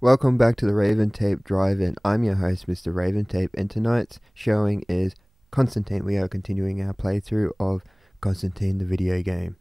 Welcome back to the Raventape Drive-In. I'm your host, Mr. Raventape, and tonight's showing is Constantine. We are continuing our playthrough of Constantine the video game.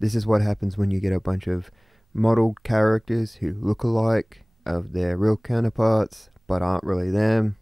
This is what happens when you get a bunch of modeled characters who look alike of their real counterparts, but aren't really them.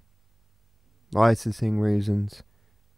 Licensing reasons.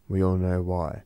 We all know why.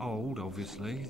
Old, obviously.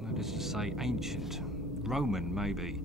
That is to say, ancient. Roman, maybe.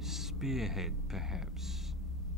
Spearhead, perhaps.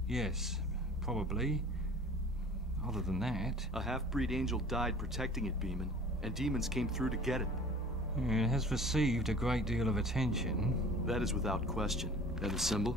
Yes, probably. Other than that... A half-breed angel died protecting it, Beeman, and demons came through to get it. Hmm, it has received a great deal of attention. That is without question. And the symbol?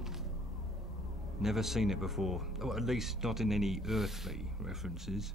Never seen it before. Or at least not in any earthly references.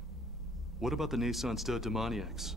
What about the Naissance de Demoniacs?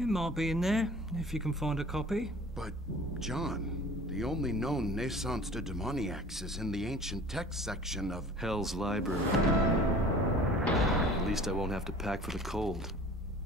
It might be in there, if you can find a copy. But, John, the only known Naissance de Demoniacs is in the ancient text section of... Hell's Library. At least I won't have to pack for the cold.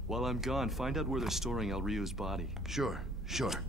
While I'm gone, find out where they're storing El Rio's body. Sure, sure.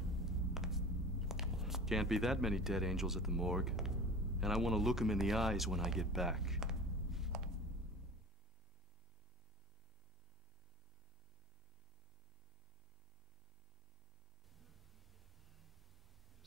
Can't be that many dead angels at the morgue. And I want to look them in the eyes when I get back.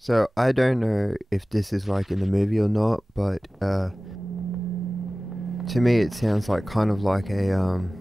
So I don't know if this is like in the movie or not, but uh, to me it sounds like kind of like a um,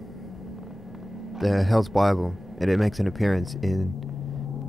the Hell's Bible, and it makes an appearance in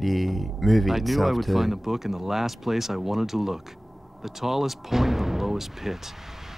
the movie. I knew I would too. find the book in the last place I wanted to look. The tallest point in the lowest pit.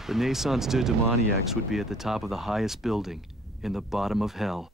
The Naissance de Demoniacs would be at the top of the highest building, in the bottom of hell.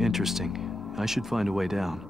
Interesting. I should find a way down.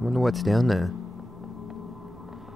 I Wonder what's down there.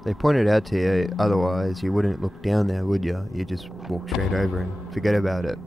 They pointed out to you, otherwise you wouldn't look down there, would you? You just walk straight over and forget about it.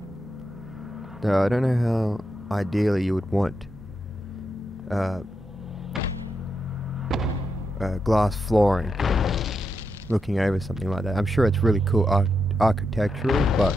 Though I don't know how ideally you would want uh, uh, glass flooring looking over something like that. I'm sure it's really cool ar architectural, but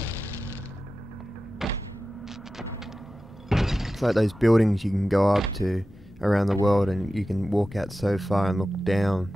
like those buildings you can go up to around the world and you can walk out so far and look down.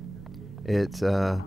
It's uh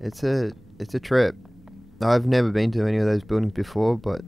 it's a it's a trip. I've never been to any of those buildings before, but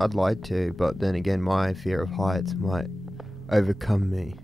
I'd like to, but then again my fear of heights might overcome me.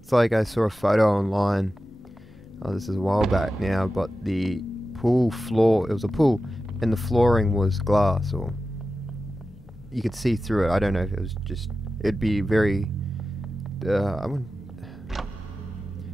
It's like I saw a photo online. Oh, this is a while back now, but the pool floor, it was a pool, and the flooring was glass, or you could see through it. I don't know if it was just, it'd be very, uh, I wouldn't,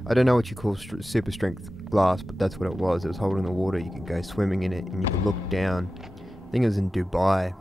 I don't know what you call str super strength glass, but that's what it was. It was holding the water. You could go swimming in it, and you could look down. I think it was in Dubai.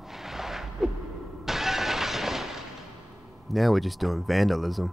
Now we're just doing vandalism.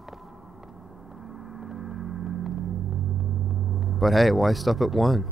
But hey, why stop at one?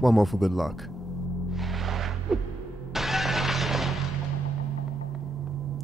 One more for good luck.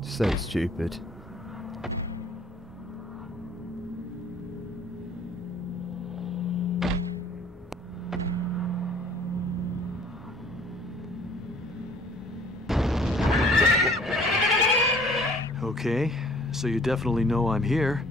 So stupid. Okay, so you definitely know I'm here.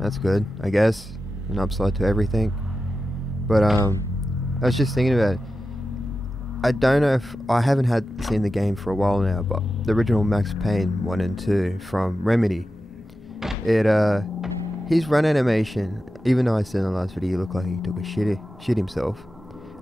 That's good, I guess. An upside to everything. But um, I was just thinking about it. I don't know if I haven't had seen the game for a while now, but the original Max Payne one and two from Remedy. It uh, his run animation. Even though I said in the last video he looked like he took a shit shit himself.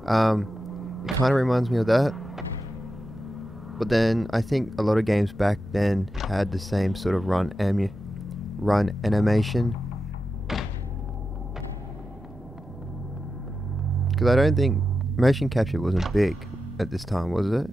Um, it kind of reminds me of that. But then I think a lot of games back then had the same sort of run amu run animation. Because I don't think motion capture wasn't big at this time, was it?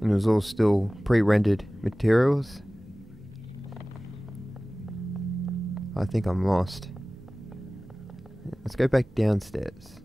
And it was all still pre-rendered materials. I think I'm lost. Let's go back downstairs.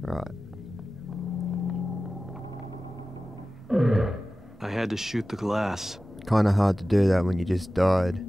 Right. I had to shoot the glass. Kinda hard to do that when you just died.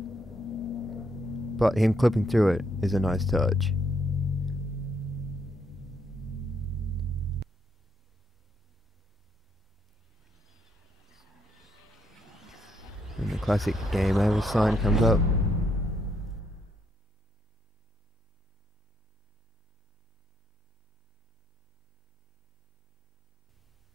But him clipping through it is a nice touch. And the classic game over sign comes up.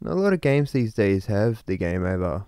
Not a lot of games these days have the game over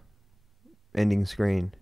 ending screen.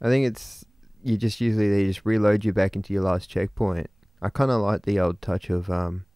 I think it's you just usually they just reload you back into your last checkpoint. I kind of like the old touch of um,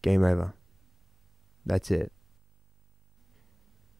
game over. That's it.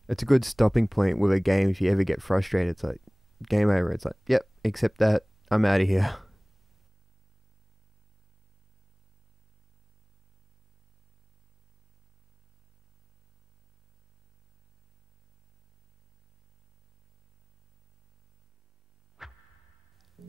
It's a good stopping point with a game if you ever get frustrated. It's like game over. It's like, yep, accept that. I'm out of here.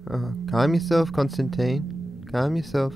Oh, calm yourself, Constantine. Calm yourself.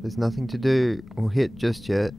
There's nothing to do or hit just yet.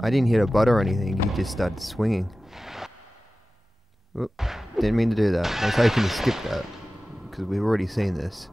I didn't hit a butt or anything, he just started swinging. Oop, didn't mean to do that. I was hoping to skip that, because we've already seen this.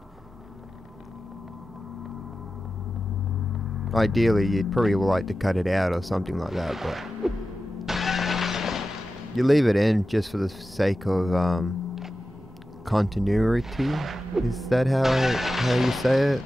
Ideally, you'd probably like to cut it out or something like that, but you leave it in just for the sake of um, continuity. Is that how how you say it?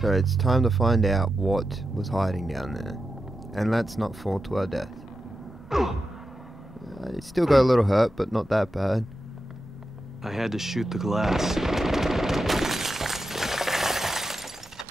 So it's time to find out what was hiding down there, and let's not fall to our death. Uh, it still got a little hurt, but not that bad. I had to shoot the glass.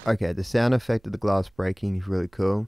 Okay, the sound effect of the glass breaking is really cool.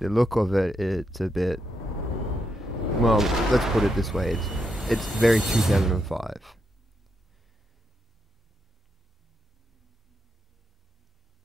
The look of it, it's a bit. Well, let's put it this way: it's it's very 2005.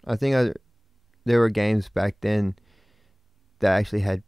I think I, there were games back then that actually had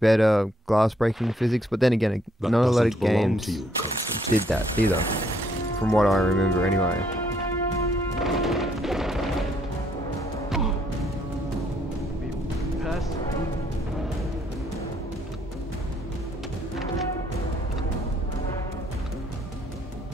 better glass breaking physics, but then again, That not a lot of games to you, did that either, from what I remember anyway.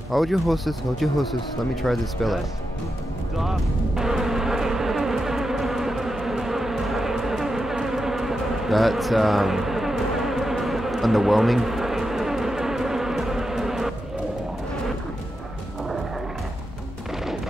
Hold your horses, hold your horses. Let me try this spell out. That's um, underwhelming.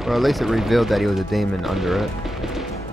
Well, at least it revealed that he was a demon under it.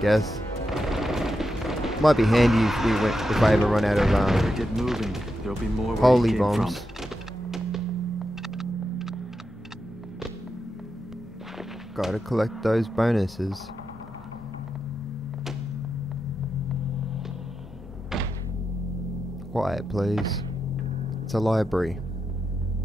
Guess. Might be handy if we went, if I ever run out of um, get moving. There'll be more holy bombs. From. Gotta collect those bonuses. Quiet, please. It's a library.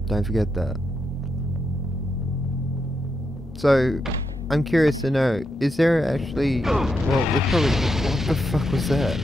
Don't forget that. So, I'm curious to know, is there actually... Well, it probably... What the fuck was that?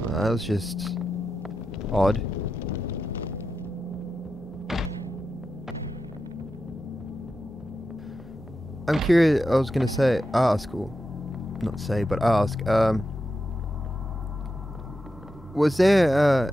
Well, that was just... odd. I'm curious. I was gonna say ask, or not say, but ask. Um, was there? Uh,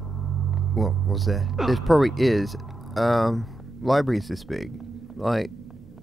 was there? There probably is. Um, libraries this big. Like,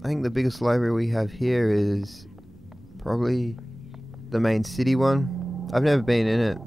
I think the biggest library we have here is probably the main city one. I've never been in it,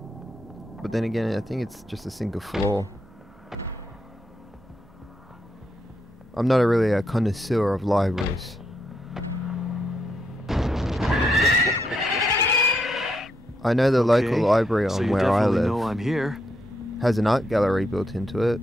but then again, I think it's just a single floor. I'm not a really a connoisseur of libraries. I know the local library on you where I live know I'm here. has an art gallery built into it.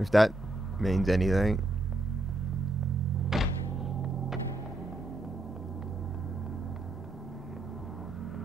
If that means anything.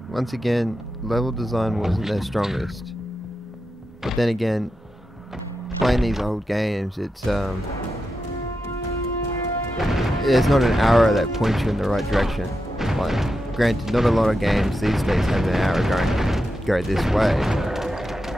Once again, level design wasn't their strongest. But then again, playing these old games, it's um there's not an arrow that points you in the right direction. Like, granted, not a lot of games these days have an arrow going go this way,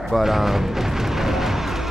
but um,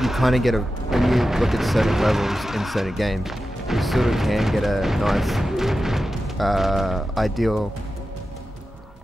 you kind of get a when you look at certain levels in certain games, you sort of can get a nice uh, ideal.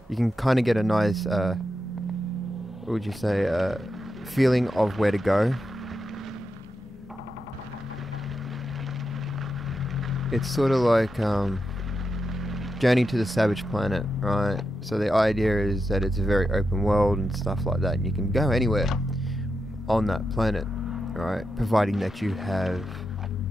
You can kind of get a nice, uh, what would you say, uh, feeling of where to go. It's sort of like um, Journey to the Savage Planet, right? So the idea is that it's a very open world and stuff like that, and you can go anywhere on that planet, right? Providing that you have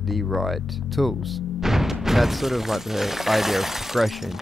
the right tools. That's sort of like the idea of progression.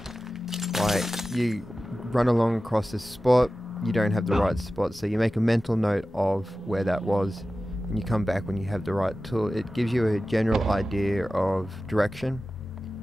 Like you run along across this spot, you don't have the right spot, so you make a mental note of where that was, and you come back when you have the right tool. It gives you a general idea of direction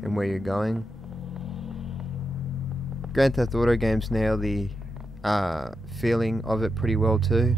and where you're going. Grand Theft Auto games nail the uh, feeling of it pretty well too.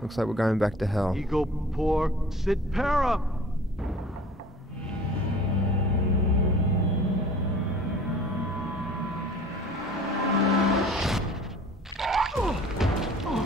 Looks like we're going back to hell. Ego por sit para.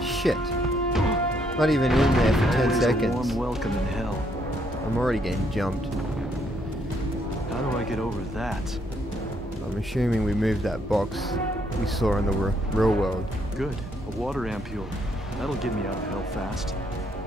Shit. Not even in there for 10 Always a seconds. warm welcome in hell. I'm already getting jumped. How do I get over that? I'm assuming we moved that box we saw in the real world. Good. A water ampule. That'll get me out of hell fast.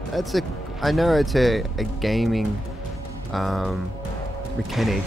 That's a. I know it's a, a gaming um, mechanic.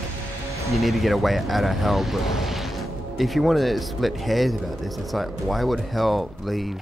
You need to get away out of hell, but if you want to split hairs about this, it's like why would hell leave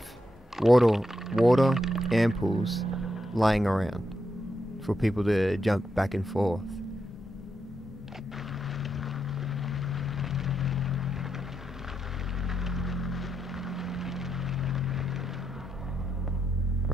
water water ampoules lying around for people to jump back and forth?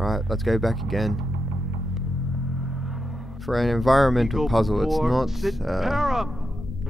Right, let's go back again. For an environmental puzzle, it's not uh,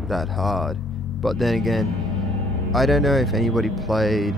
that hard. But then again, I don't know if anybody played.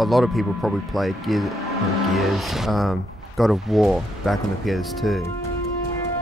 A lot of people probably played Gears, not Gears, um, God of War back on the PS2.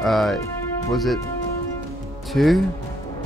Uh, was it two?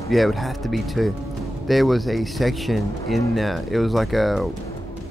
Yeah, it would have to be two. There was a section in there. It was like a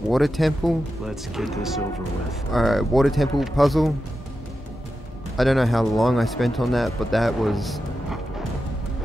water temple Let's get this over with. Alright, water temple puzzle. I don't know how long I spent on that, but that was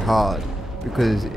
hard because it,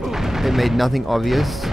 it made nothing obvious,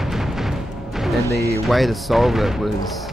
and the way to solve it was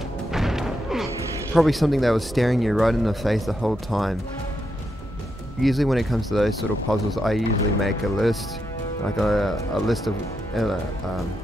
probably something that was staring you right in the face the whole time. Usually, when it comes to those sort of puzzles, I usually make a list, like a, a list of uh, um,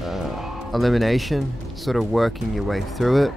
uh, elimination, sort of working your way through it.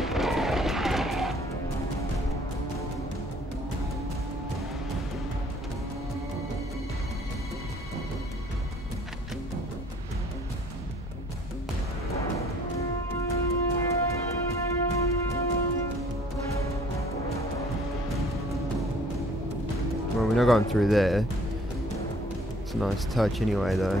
Touch anyway, though.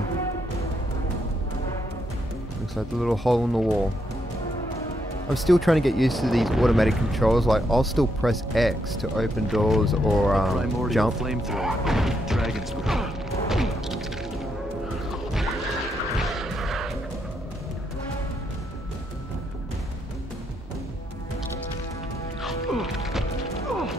Looks like the little hole in the wall. I'm still trying to get used to these automatic controls. Like, I'll still press X to open doors or um, jump. flamethrower. Dragon's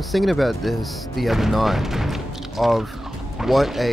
was thinking about this the other night of what a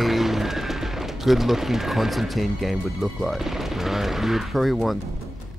good-looking Constantine game would look like. Right? You would probably want,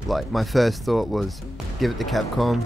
like, my first thought was give it to Capcom,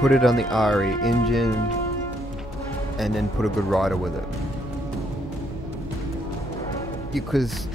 put it on the RE engine, and then put a good rider with it. Because,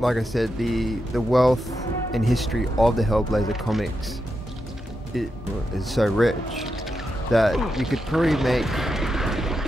like I said, the the wealth and history of the Hellblazer comics it is so rich that you could probably make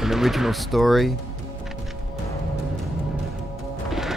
an original story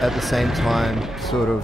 at the same time sort of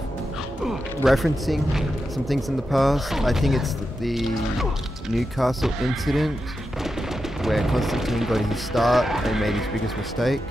referencing some things in the past. I think it's the Newcastle incident where Constantine got his start and made his biggest mistake.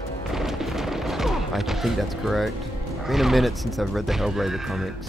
I think that's correct. It's been a minute since I've read the Hellblazer comics.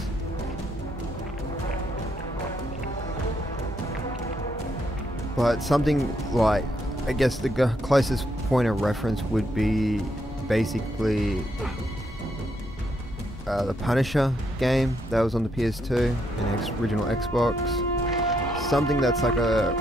But something like, I guess the g- closest point of reference would be basically uh, the Punisher game that was on the PS2 and X- original Xbox. Something that's like a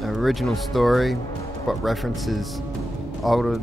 an original story, but references older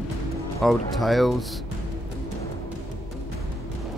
older tales,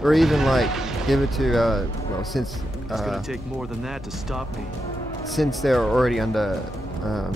or even like give it to uh, well since It's uh, gonna take more than that to stop me. since they're already under um,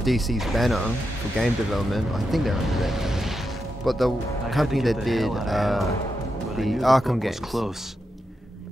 DC's banner for game development, I think they're under that. But the I company that the did hell out of uh, the Arkham games, close.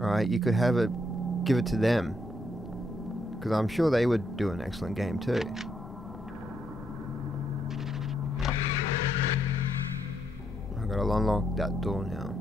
all right, you could have it, give it to them, because I'm sure they would do an excellent game too. I gotta unlock that door now.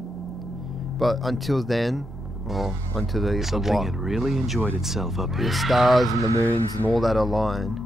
But until then, or until the, the Something what? had really enjoyed itself up here. the stars and the moons and all that align,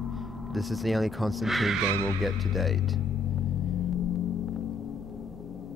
this is the only Constantine game we'll get to date.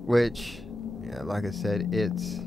Which, yeah, like I said, it's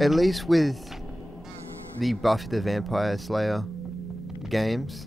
at least with the Buffy the Vampire Slayer games,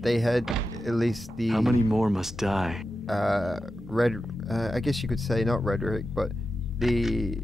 they had at least the How many more must die? uh, red. Uh, I guess you could say not rhetoric, but the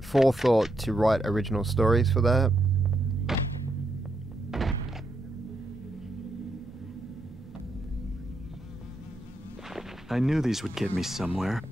forethought to write original stories for that. I knew these would get me somewhere.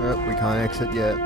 Well, we can't exit yet.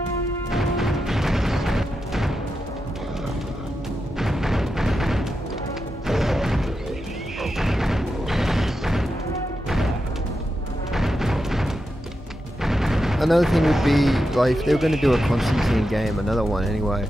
Another thing would be, like, if they were going to do a Constantine game, another one anyway,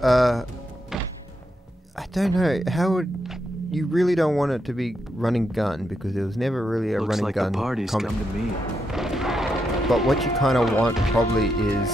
uh, don't know, how would, you really don't want it to be running gun, because there was never really a Looks running like gun the party's comic come to me. but what you kind of want probably is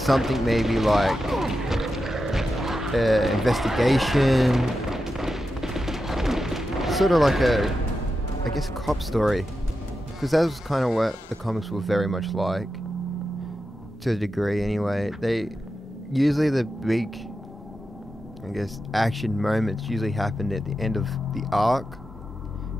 something maybe like uh, investigation, sort of like a, I guess, cop story, because that was kind of what the comics were very much like, to a degree anyway. They usually the big, I guess, action moments usually happened at the end of the arc,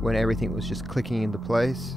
when everything was just clicking into place.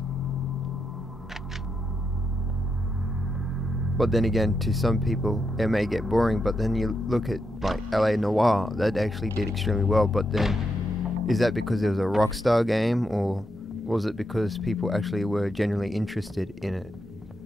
But then again, to some people, it may get boring. But then you look at like LA Noire, that actually did extremely well. But then, is that because it was a Rockstar game, or was it because people actually were genuinely interested in it?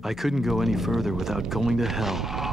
I couldn't go any further without going to hell.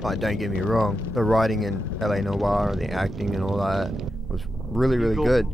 Like, don't get me wrong, the writing in LA Noire, and the acting, and all that was really, really good,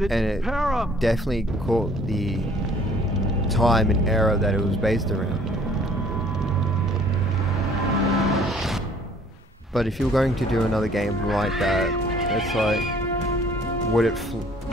and it definitely caught the time and era that it was based around. But if you're going to do another game like that, it's like, would it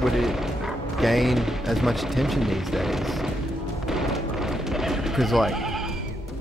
would it gain as much attention these days? Because like,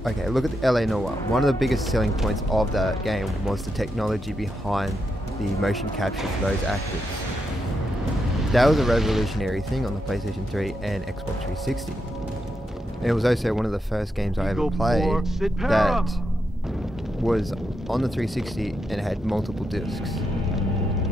okay, look at the LA Noire. One of the biggest selling points of that game was the technology behind the motion capture for those actors. That was a revolutionary thing on the PlayStation 3 and Xbox 360. It was also one of the first games I ever played that was on the 360 and had multiple discs.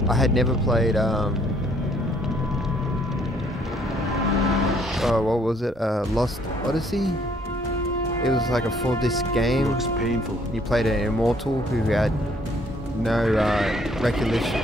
I had never played um oh what was it? Uh Lost Odyssey? It was like a full disc game. Looks painful. You played an immortal who had no uh, recollection,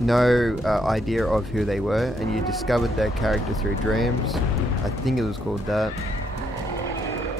no uh, idea of who they were, and you discovered their character through dreams. I think it was called that.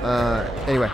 Uh, anyway,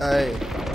uh,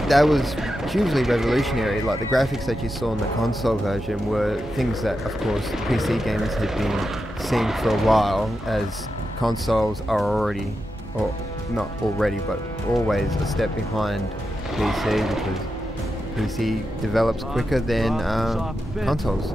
that was hugely revolutionary. Like the graphics that you saw in the console version were things that, of course, PC gamers had been seeing for a while, as consoles are already, or not already, but always a step behind PC because PC develops quicker than uh, consoles.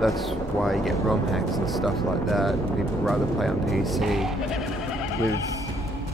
That's why you get ROM hacks and stuff like that. People rather play on PC with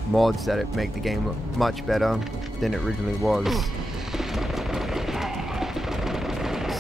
mods that it make the game look much better than it originally was.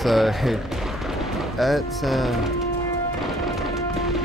So that's uh,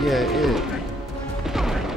yeah it.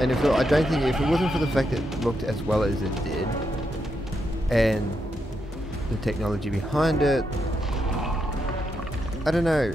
And if it, I don't think if it wasn't for the fact that it looked as well as it did, and the technology behind it, I don't know.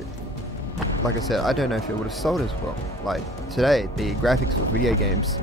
Like I said, I don't know if it would have sold as well. Like today, the graphics for video games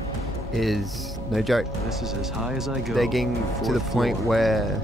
is no joke. This is as high as I go. They're getting to the point floor. where,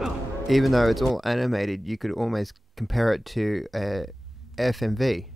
oh. even though it's all animated, you could almost compare it to a FMV.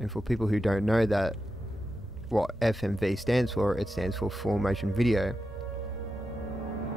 And for people who don't know that, what FMV stands for, it stands for full motion video.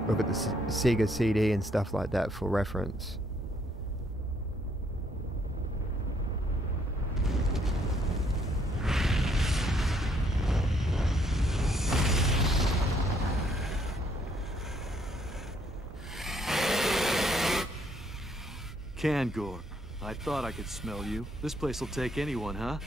Look at the Sega CD and stuff like that for reference. Kangor, I thought I could smell you. This place will take anyone, huh?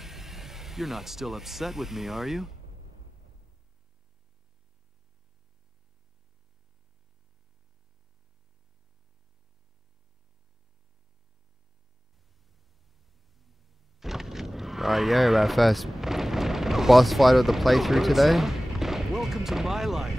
You're not still upset with me, are you? Right, yeah, our first boss fight of the playthrough today. Welcome to my life.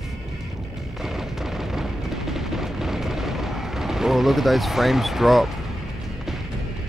Oh, look at those frames drop.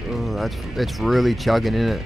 Oh, that's it's really chugging in it.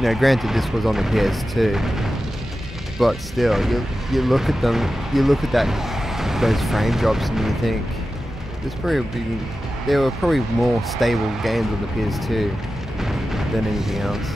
Now, granted, this was on the PS2, but still, you you look at them, you look at that those frame drops, and you think there's probably there were probably more stable games on the PS2 than anything else.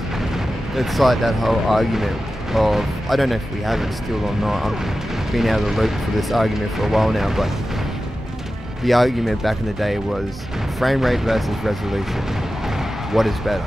It's like that whole argument of I don't know if we have it still or not. I've been out of the loop for this argument for a while now, but the argument back in the day was frame rate versus resolution. What is better?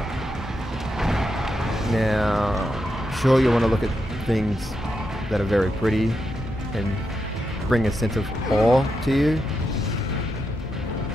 Now, sure you want to look at things that are very pretty and bring a sense of awe to you,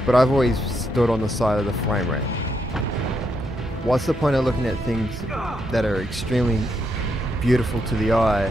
but I've always stood on the side of the frame rate. What's the point of looking at things that are extremely beautiful to the eye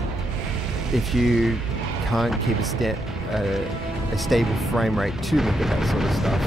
if you can't keep a, sta- a, a stable frame rate to look at that sort of stuff?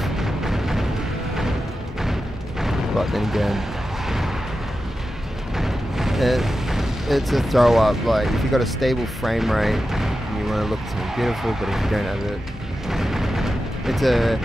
But then again, it, it's a throw up. Like if you've got a stable frame rate and you want to look at something beautiful, but if you don't have it, it's a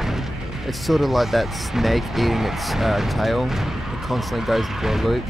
it's sort of like that snake eating its uh, tail. It constantly goes into a loop.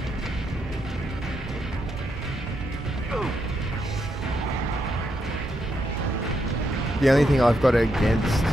The only thing I've got against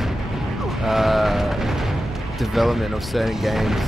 uh, development of certain games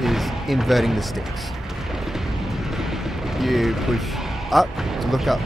is inverting the sticks. You push up to look up,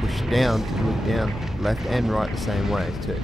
push down to look down, left and right the same way too.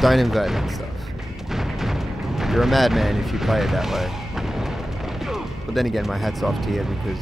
Don't invert that stuff. You're a madman if you play it that way. But then again, my hat's off to you because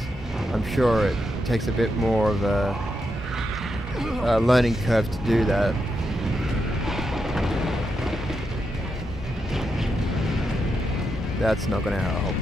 I'm sure it takes a bit more of a, a learning curve to do that. That's not going to help.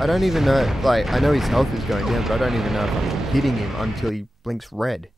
I don't even know, like, I know his health is going down, but I don't even know if I'm hitting him until he blinks red.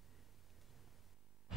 I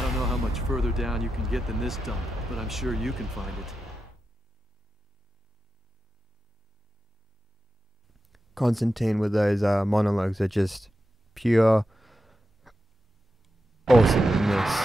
don't know how much further down you can get than this dump, but I'm sure you can find it. Constantine with those uh, monologues are just pure awesomeness.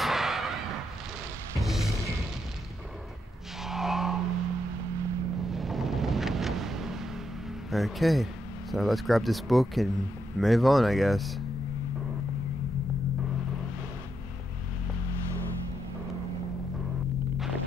Okay, so let's grab this book and move on, I guess.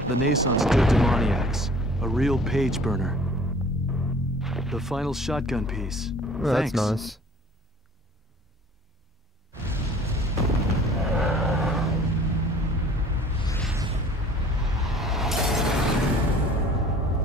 The Naissance de Demoniacs, a real page burner. The final shotgun piece. Oh, that's Thanks. nice.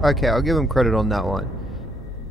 Okay, I'll give him credit on that one.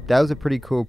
That was a pretty cool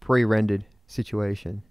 pre-rendered situation.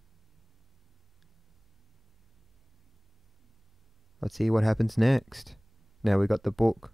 Let's see what happens next. Now we got the book.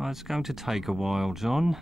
Oh, it's going to take a while, John.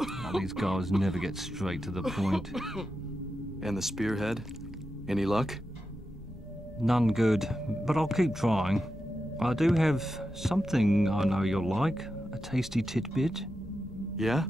Oh, these guys never get straight to the point. And the spearhead? Any luck? None good, but I'll keep trying. I do have something I know you'll like. A tasty tidbit. Yeah?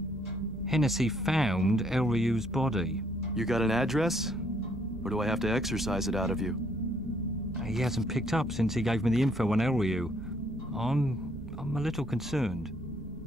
Hennessy found Elryu's body. You got an address? Or do I have to exercise it out of you? He hasn't picked up since he gave me the info on Elryu. I'm... I'm a little concerned.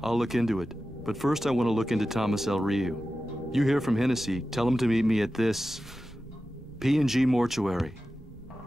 I'll look into it. But first I want to look into Thomas L. Ryu. You hear from Hennessy, tell him to meet me at this... P&G Mortuary.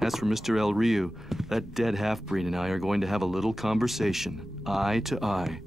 As for Mr. El Ryu, that dead half-breed and I are going to have a little conversation, eye to eye.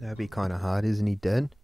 That'd be kind of hard, isn't he dead?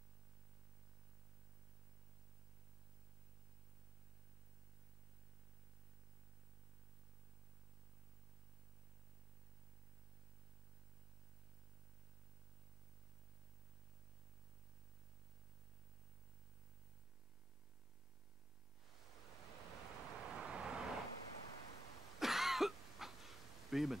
Beeman.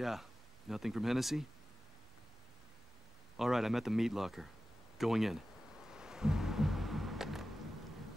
Yeah, nothing from Hennessy? All right, I'm at the meat locker. Going in.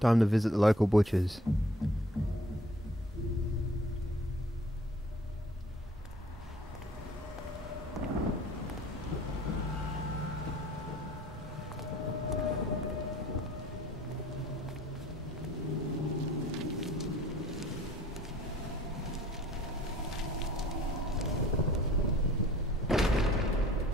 Time to visit the local butchers.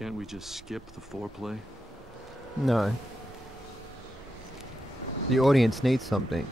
Can't we just skip the foreplay? No. The audience needs something.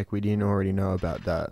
Like we didn't already know about that.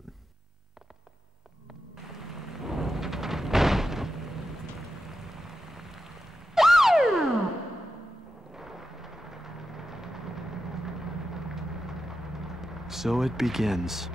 So it begins.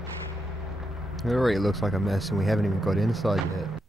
It already looks like a mess and we haven't even got inside yet.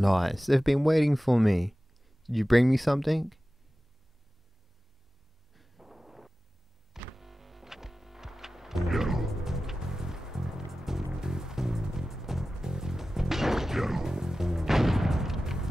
Nice. They've been waiting for me. Did you bring me something?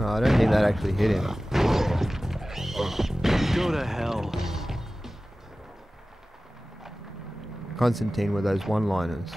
Oh, I don't think that actually hit him. Go to hell. Constantine with those one-liners.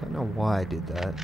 Don't know why I did that.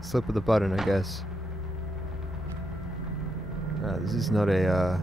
Slip of the button, I guess. Uh, this is not a uh,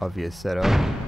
obvious setup.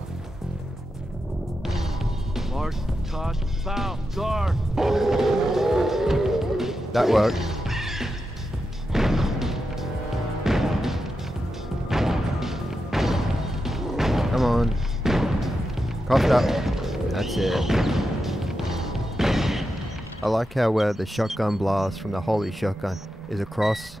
How uh, the shotgun blast from the holy shotgun is across.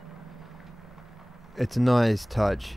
It's a nice touch.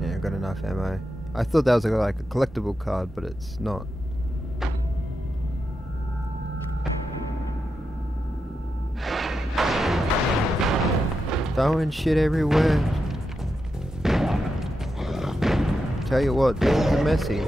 Yeah, got enough ammo. I thought that was like a collectible card, but it's not. Throwing shit everywhere. Tell you what, things are messy.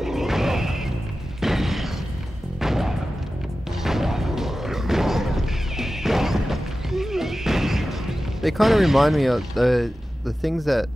They kind of remind me of the the things that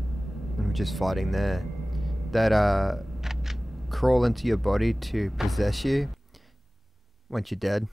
I'm just fighting there that uh crawl into your body to possess you once you're dead.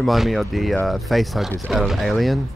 Remind me of the uh, face huggers out of Alien.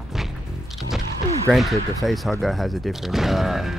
Granted, the face hugger has a different, uh,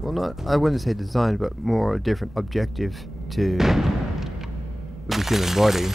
well, not I wouldn't say design, but more a different objective to the human body.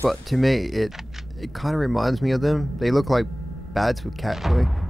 But to me, it it kind of reminds me of them. They look like bats with cat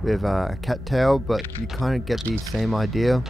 with uh, a cat tail, but you kind of get the same idea.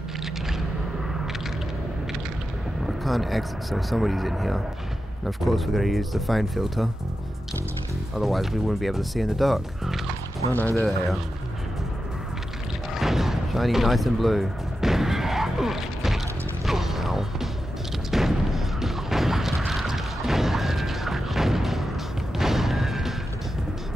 I can't exit, so somebody's in here. And of course, we're gonna use the phone filter. Otherwise, we wouldn't be able to see in the dark. Oh no, there they are. Shiny, nice and blue. Ow.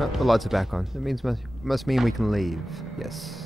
Oh, the lights are back on. That means must, must mean we can leave. Yes.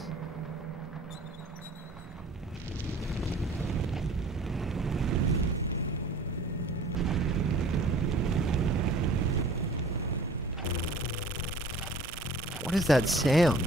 What is that sound?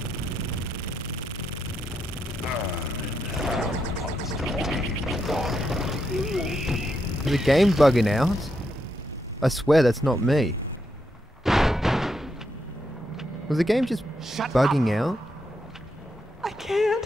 Is the game bugging out? I swear that's not me. Was the game just bugging out? I can't.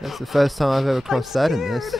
That's the first time I've ever crossed that in this.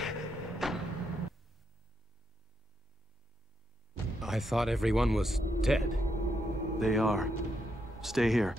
I thought everyone was dead. They are. Stay here.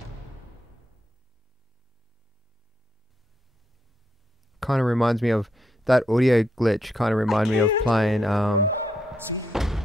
Kind of reminds me of that audio glitch. Kind of remind me of playing. Um,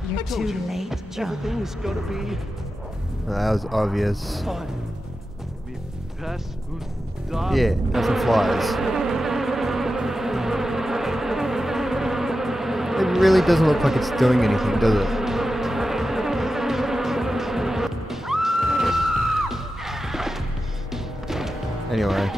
You're too late, John. Everything's gonna be that was obvious. fine. Pass. Yeah, have some flies. It really doesn't look like it's doing anything, does it? Anyway,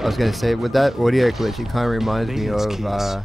I was gonna say with that audio glitch, it kind of reminds me of uh,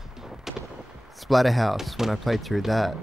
Splatterhouse when I played through that.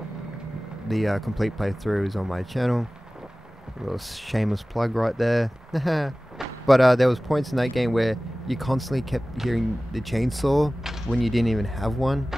The uh, complete playthrough is on my channel. A little shameless plug right there. but uh, there was points in that game where you constantly kept hearing the chainsaw when you didn't even have one.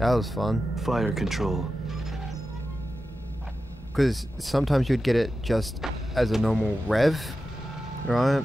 That was fun. Fire control. Because sometimes you'd get it just as a normal rev, right?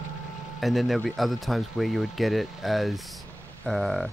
And then there'll be other times where you would get it as uh,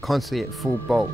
constantly at full bolt.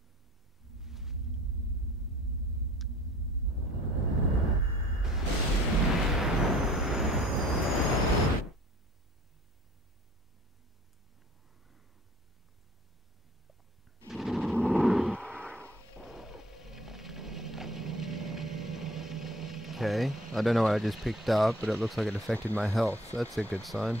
Okay, I don't know what I just picked up, but it looks like it affected my health. That's a good sign.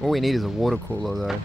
All we need is a water cooler, though.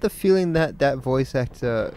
Get the feeling that that voice actor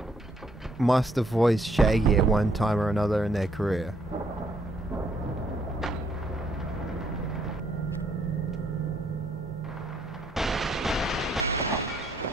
must have voiced Shaggy at one time or another in their career?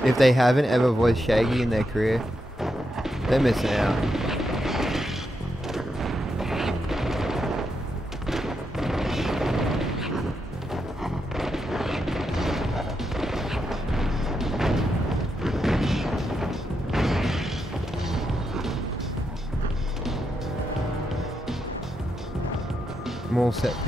If they haven't ever voiced Shaggy in their career, they're missing out.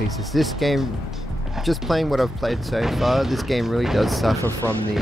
Pieces. This game, just playing what I've played so far, this game really does suffer from the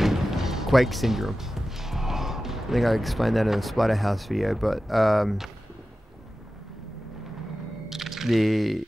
Quake syndrome. I think I explained that in the Splatterhouse video, but um, the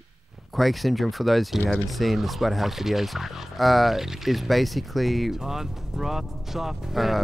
Quake syndrome, for those who haven't seen the Splatterhouse videos, uh, is basically uh,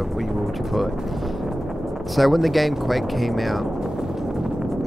what, you, would call it? So when the game Quake came out,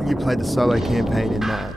you played the solo campaign in that.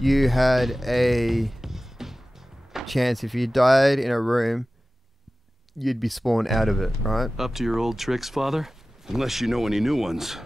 You had a chance if you died in a room, you'd be spawned out of it, right? Up to your old tricks, Father? Unless you know any new ones.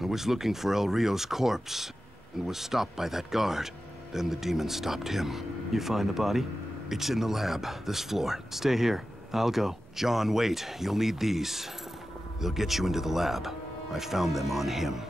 I was looking for El Rio's corpse and was stopped by that guard. Then the demon stopped him. You find the body? It's in the lab, this floor. Stay here. I'll go. John, wait. You'll need these. They'll get you into the lab. I found them on him.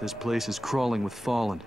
This place is crawling with fallen.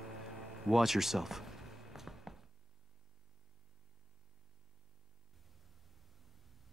Watch yourself.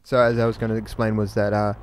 So as I was going to explain was that uh,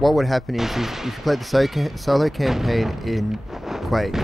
what would happen is if, if you played the solo campaign in Quake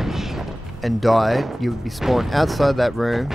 and died, you would be spawned outside that room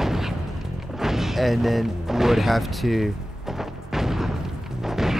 and then would have to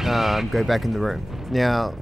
um, go back in the room. Now,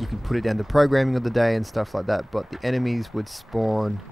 you can put it down to programming of the day and stuff like that, but the enemies would spawn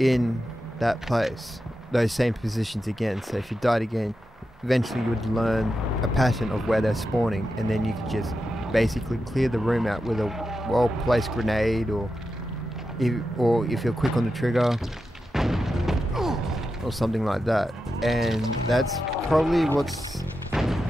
in that place, those same positions again. So if you died again, eventually you would learn a pattern of where they're spawning, and then you could just basically clear the room out with a well-placed grenade, or if, or if you're quick on the trigger, or something like that. And that's probably what's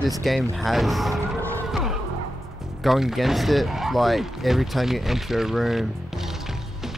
this game has going against it. Like every time you enter a room,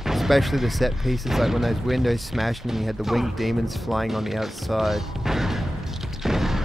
especially the set pieces, like when those windows smashed and you had the winged demons flying on the outside.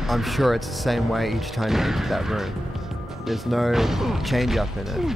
I'm sure it's the same way each time you enter that room. There's no change up in it.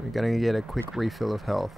We're gonna get a quick refill of health.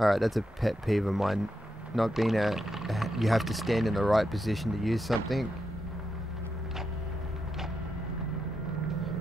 Alright, that's a pet peeve of mine. Not being a, you have to stand in the right position to use something.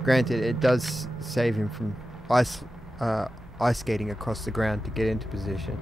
Granted, it does save him from ice, uh, ice skating across the ground to get into position.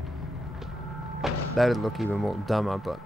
That'd look even more dumber, but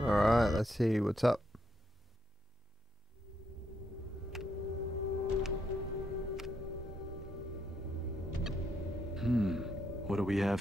Alright, let's see what's up.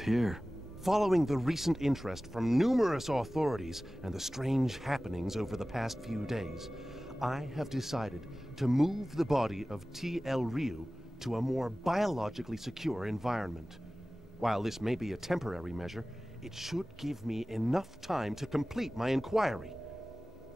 Here? Following the recent interest from numerous authorities and the strange happenings over the past few days, I have decided to move the body of T.L. Ryu to a more biologically secure environment. While this may be a temporary measure, it should give me enough time to complete my inquiry.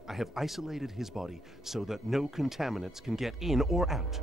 I have isolated his body so that no contaminants can get in or out.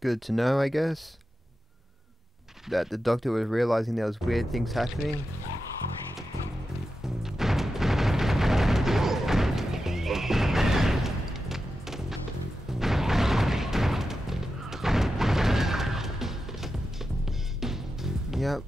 Good to know, I guess. That the doctor was realizing there was weird things happening. Yep.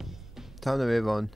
Time to move on.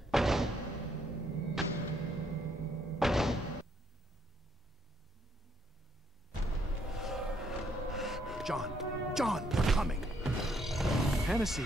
John, John, we're coming. Hennessy!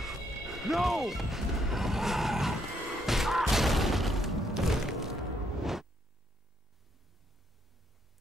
No!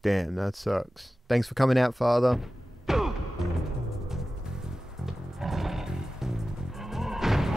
Damn, that sucks. Thanks for coming out, Father.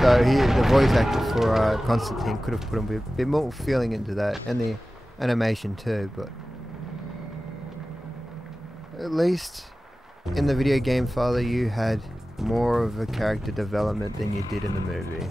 So he, the voice actor for uh, Constantine could have put a bit, bit more feeling into that, and the animation too. But at least in the video game, Father, you had more of a character development than you did in the movie.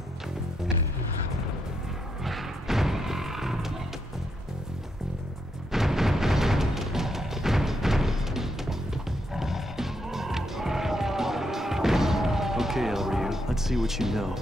Okay, El let's see what you know.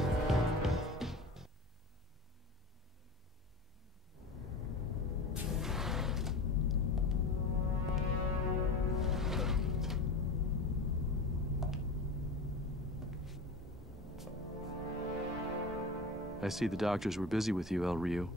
See the doctors were busy with you, El Ryu.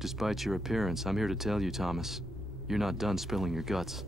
Despite your appearance, I'm here to tell you, Thomas, you're not done spilling your guts.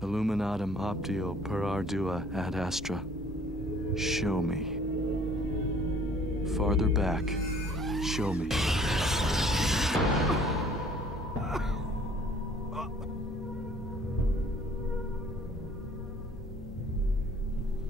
Illuminatum optio per ardua ad astra. Show me. Farther back. Show me.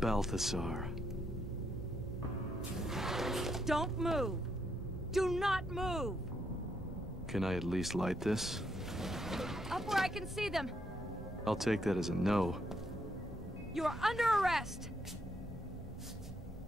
Balthazar. Don't move. Do not move. Can I at least light this? Up where I can see them. I'll take that as a no. You are under arrest.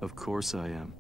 Of course I am.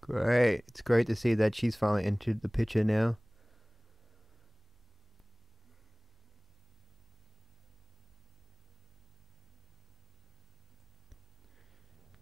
Great. It's great to see that she's finally entered the picture now.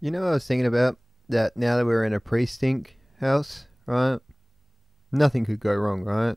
You know what I was thinking about? That now that we're in a precinct house, right? Nothing could go wrong, right?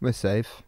We're safe.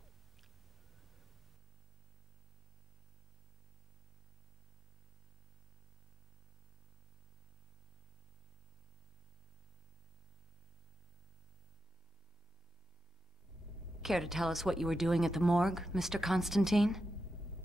Care to tell us what you were doing at the morgue, Mr. Constantine?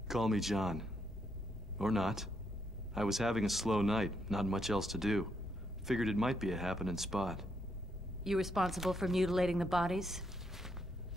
Call me John. Or not. I was having a slow night, not much else to do. Figured it might be a happening spot. You responsible for mutilating the bodies?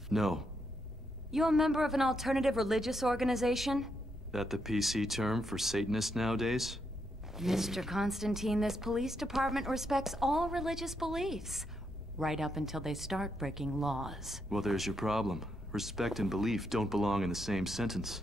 No. You a member of an alternative religious organization? That the PC term for Satanists nowadays? Mr. Constantine, this police department respects all religious beliefs. Right up until they start breaking laws. Well, there's your problem. Respect and belief don't belong in the same sentence.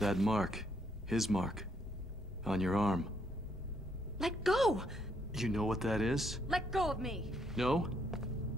That mark, his mark, on your arm. Let go! You know what that is? Let go of me! No?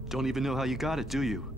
Don't even know how you got it, do you?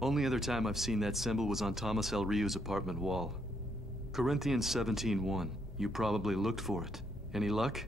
Only other time I've seen that symbol was on Thomas L. Ryu's apartment wall. Corinthians 17.1. You probably looked for it. Any luck?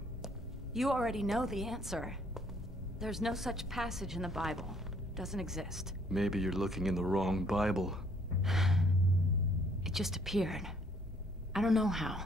You already know the answer. There's no such passage in the Bible. Doesn't exist. Maybe you're looking in the wrong Bible. It just appeared. I don't know how.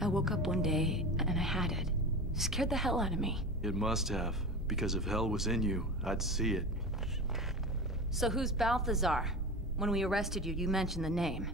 I woke up one day and I had it. Scared the hell out of me. It must have, because if hell was in you, I'd see it. So who's Balthazar? When we arrested you, you mentioned the name.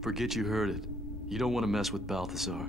Forget you heard it. You don't want to mess with Balthazar.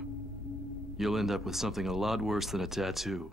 You'll end up with something a lot worse than a tattoo.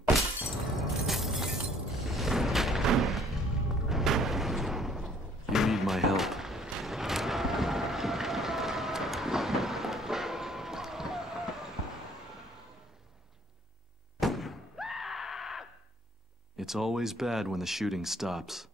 Always bad when the shooting stops.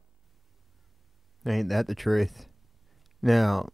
Ain't that the truth? Now,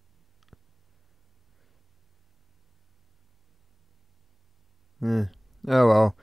eh, oh well.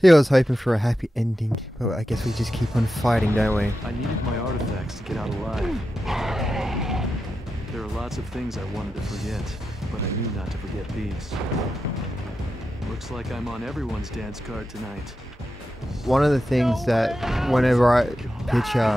He was hoping for a happy ending, but I guess we just keep on fighting, don't we? I needed my artifacts to get out alive. There are lots of things I wanted to forget, but I knew not to forget these. Looks like I'm on everyone's dance card tonight. One of the things that whenever I picture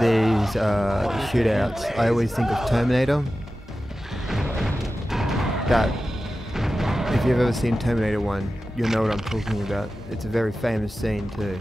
these uh, shootouts, I always think of Terminator. That, if you've ever seen Terminator 1, you'll know what I'm talking about. It's a very famous scene too.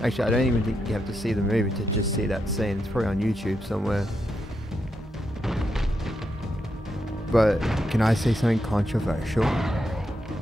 Actually, I don't even think you have to see the movie to just see that scene. It's probably on YouTube somewhere. But can I say something controversial?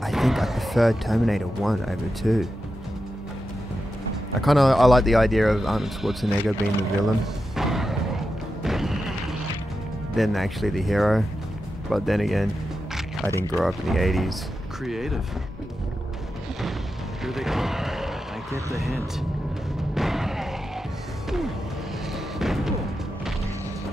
I think I prefer Terminator 1 over 2. I kind of I like the idea of Arnold Schwarzenegger being the villain, then actually the hero. But then again, I didn't grow up in the 80s. Creative. Here they come. I get the hint.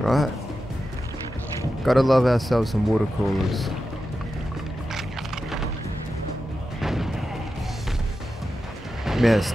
Right. Gotta love ourselves some water coolers. Missed.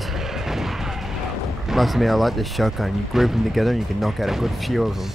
Must admit, I like this shotgun. You group them together and you can knock out a good few of them.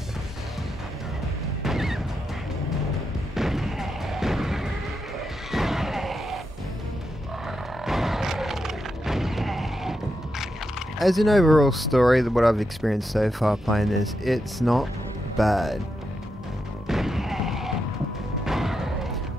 As an overall story, what I've experienced so far playing this, it's not bad.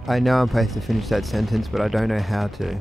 I know I'm supposed to finish that sentence, but I don't know how to.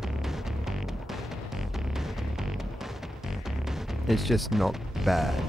It's just not bad.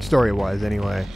Story wise, anyway.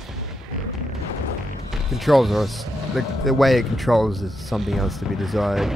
Controls are. The, the way it controls is something else to be desired.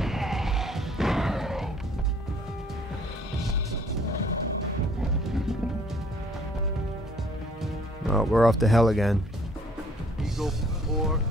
Oh, we're off to hell again.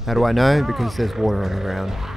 How do I know? Because there's water on the ground.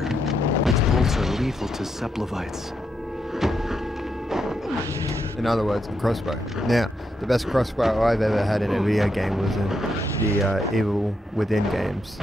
Its bolts are lethal to Seplovites. In other words, a crossbow. Now, the best crossbow I've ever had in a video game was in the uh, Evil Within games.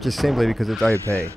Just simply because it's OP.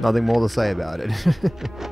Nothing more to say about it.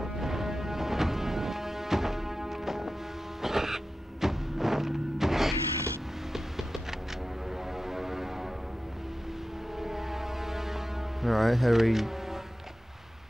We...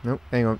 Nope, hang on.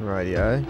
Rightio.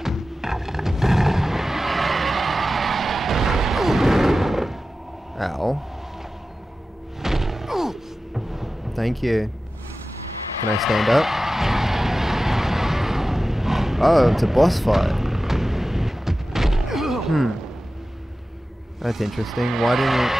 Ow. Thank you. Can I stand up? Oh, it's a boss fight. Hmm. That's interesting. Why didn't it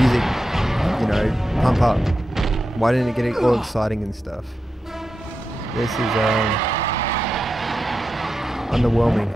music, you know, pump up? Why didn't it get it all exciting and stuff? This is um underwhelming.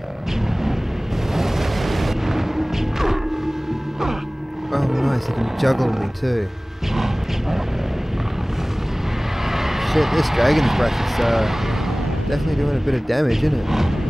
Oh nice, it can juggle me too. Shit, this dragon's breath is uh, definitely doing a bit of damage, isn't it?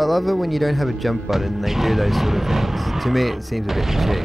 I love it when you don't have a jump button and they do those sort of things. To me it seems a bit cheap.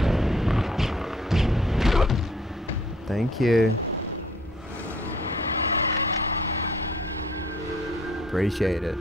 Thank you. Appreciate it.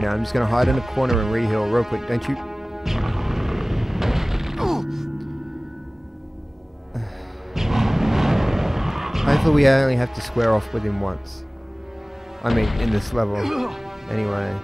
Now I'm just gonna hide in a corner and reheal real quick, don't you? Hopefully we only have to square off with him once. I mean, in this level. Anyway.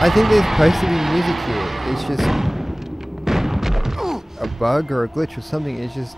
I think there's supposed to be music here. It's just a bug or a glitch or something. It's just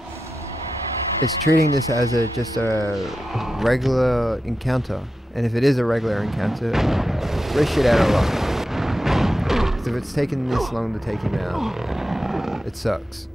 it's treating this as a just a regular encounter. And if it is a regular encounter, we're shit out of luck. 'Cause if it's taken this long to take him out, it sucks.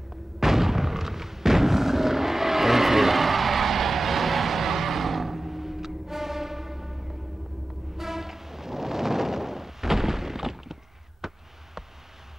Thank you.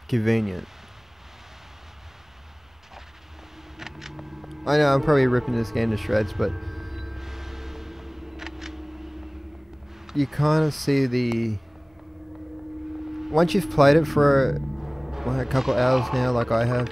Convenient. I know I'm probably ripping this game to shreds, but you kind of see the once you've played it for a couple hours now, like I have,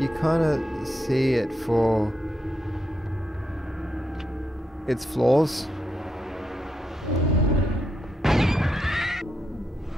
you kind of see it for its flaws.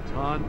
Ton.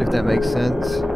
If that makes sense.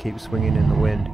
Keep swinging in the wind.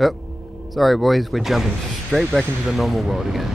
Oh, sorry boys, we're jumping straight back into the normal world again.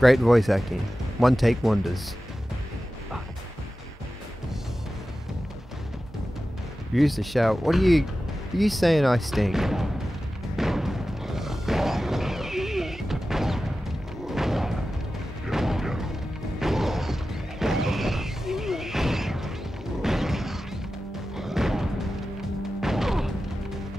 Great voice acting. One take wonders. Use the shout. What are you... Are you saying I stink?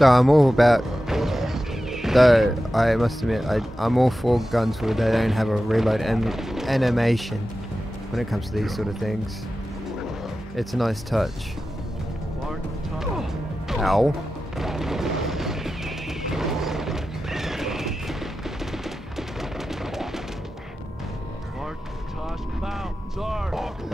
Though I'm all about. Though I must admit, I, I'm all for guns where they don't have a reload an animation when it comes to these sort of things. It's a nice touch. Ow.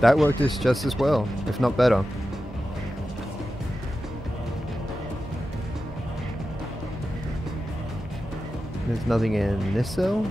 That worked as just as well, if not better. There's nothing in this cell.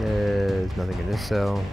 There's nothing in this cell.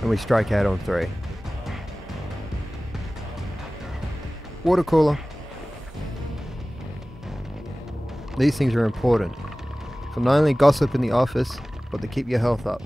And we strike out on three. Water cooler. These things are important. For not only gossip in the office, but to keep your health up.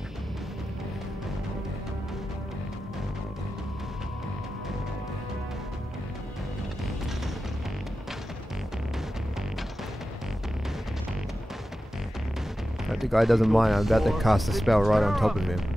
Hope the guy doesn't mind, I'm about to cast a spell right on top of him.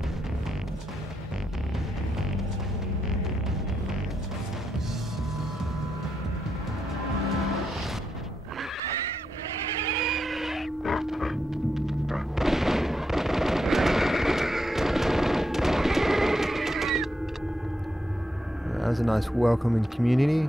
Welcoming community.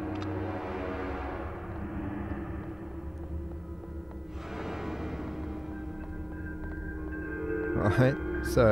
Right, so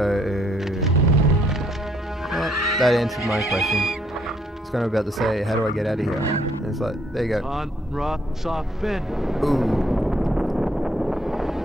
well, that answered my question. I was kind of about to say, how do I get out of here? And it's like, there you go. On, Roth, Soft, Finn. Ooh.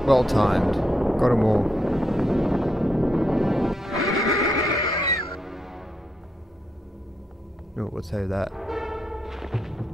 Well timed. Got them all. Oh, we'll say that.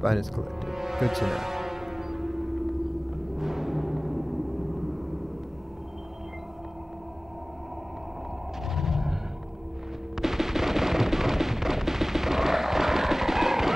Bonus collected. Good to know.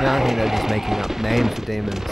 Yeah, I think they're just making up names for demons.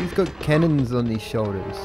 He's got cannons on his shoulders.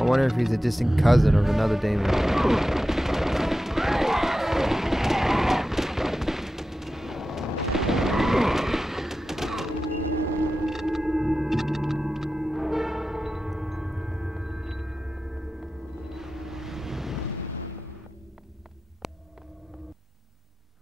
I wonder if he's a distant cousin of another.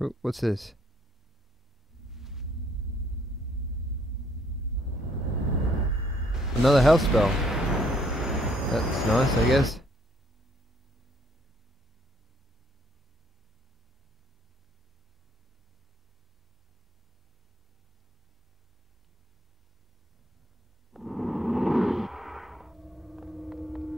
Oh, What's this? Another health spell. That's nice, I guess.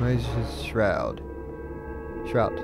Moses Shroud. Shroud.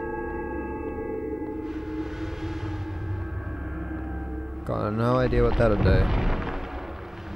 Got no idea what that'll do.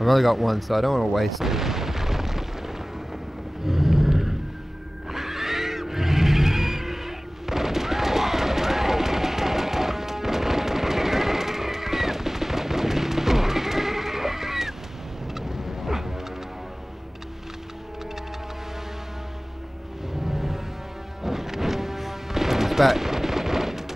I've only got one, so I don't want to waste it.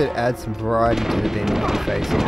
It adds some variety to the demons we're facing.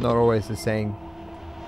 Not always the same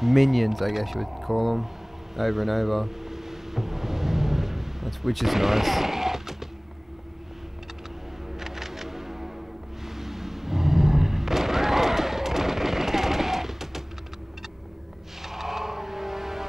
minions, I guess you would call them, over and over. That's, which is nice.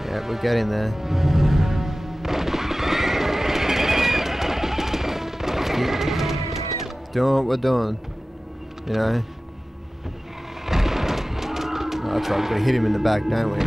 Yeah, we're getting there. Doing what we're doing, you know. Oh, that's right, we've got to hit him in the back, don't we?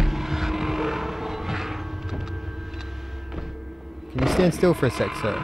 Can you stand still for a sec, sir?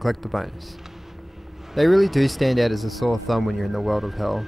Collect the bonus. They really do stand out as a sore thumb when you're in the world of hell.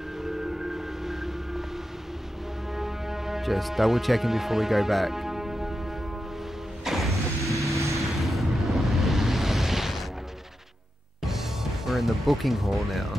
Just double checking before we go back. We're in the booking hall now.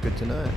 Good to know.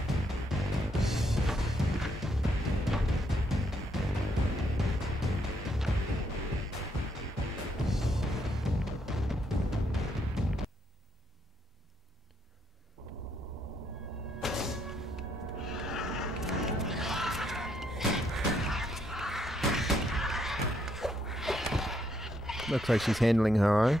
Looks like she's handling her own.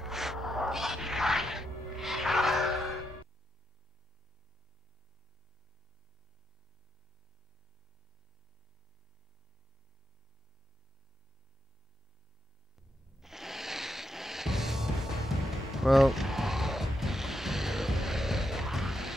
Well,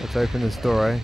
let's open this door, eh?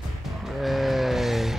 Yay!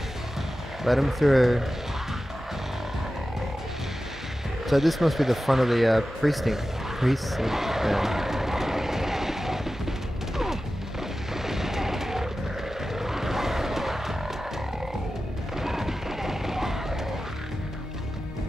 Let him through. So this must be the front of the uh, precinct. Precinct. Yeah.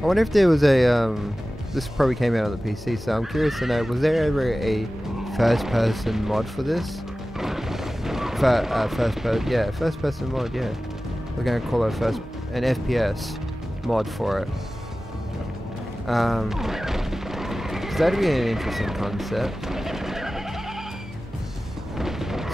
I wonder if there was a. Um, this probably came out on the PC, so I'm curious to know: was there ever a first-person mod for this? Uh, first person, yeah, first-person mod, yeah. We're gonna call it first an FPS mod for it. Um, so that'd be an interesting concept.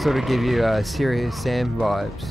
Sort of give you uh, Serious Sam vibes.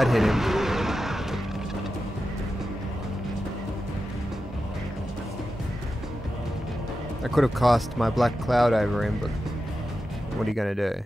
Hit him. I could have cast my black cloud over him, but what are you gonna do?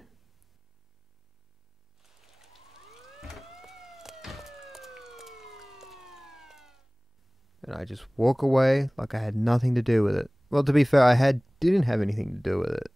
I just walk away like I had nothing to do with it. Well, to be fair, I had didn't have anything to do with it.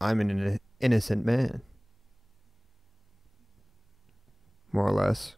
I'm an innocent man. More or less.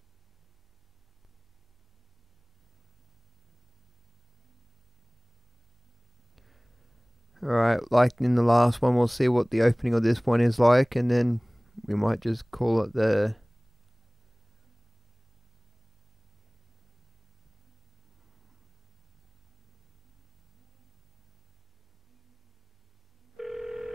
Alright, like in the last one, we'll see what the opening of this one is like, and then we might just call it the.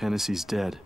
Hennessy's dead.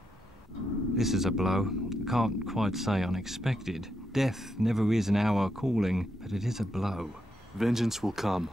This is a blow. Can't quite say unexpected. Death never is an hour calling, but it is a blow. Vengeance will come.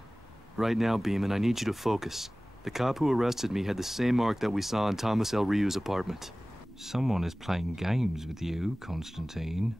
Right now, Beeman, I need you to focus. The cop who arrested me had the same mark that we saw in Thomas L. Ryu's apartment. Someone is playing games with you, Constantine.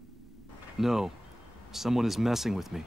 No. Someone is messing with me.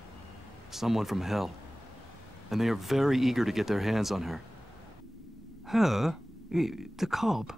Someone from hell. And they are very eager to get their hands on her. Her? The cop?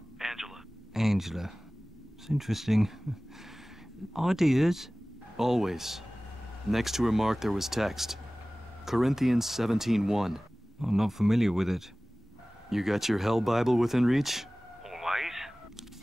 Angela. Angela. It's interesting. Ideas? Always. Next to her mark there was text. Corinthians 17:1. I'm not familiar with it. You got your hell Bible within reach? Always.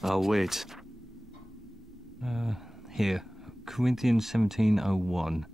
I'll wait. Uh, here. Corinthians 17.01.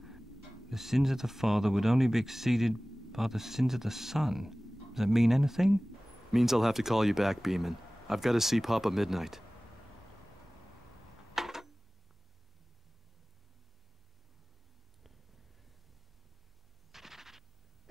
The sins of the father would only be exceeded by the sins of the son. Does that mean anything? Means I'll have to call you back, Beeman. I've got to see Papa Midnight.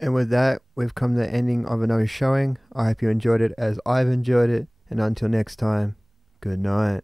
And with that, we've come to the ending of another showing. I hope you enjoyed it as I've enjoyed it. And until next time, good night.